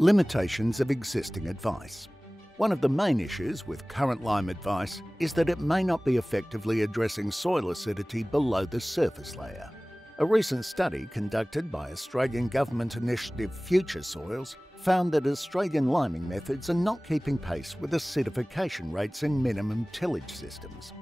Limitations of existing advice. One of the main issues with current lime advice is that it may not be effectively addressing soil acidity below the surface layer. A recent study conducted by Australian Government initiative Future Soils found that Australian liming methods are not keeping pace with acidification rates in minimum tillage systems.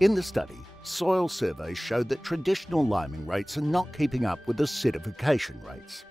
In the study, soil surveys showed that traditional liming rates are not keeping up with acidification rates.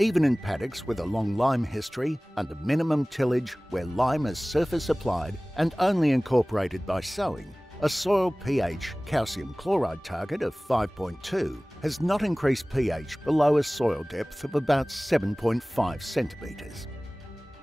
Even in paddocks with a long lime history, under minimum tillage where lime is surface applied and only incorporated by sowing, a soil pH calcium chloride target of 5.2 has not increased pH below a soil depth of about 7.5 centimetres.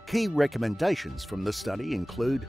Key recommendations from the study include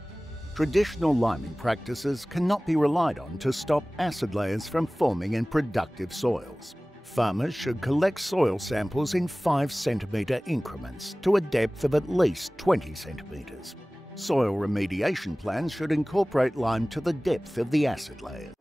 traditional liming practices cannot be relied on to stop acid layers from forming in productive soils. Farmers should collect soil samples in 5 centimetre increments to a depth of at least 20 centimetres. Soil remediation plans should incorporate lime to the depth of the acid layers.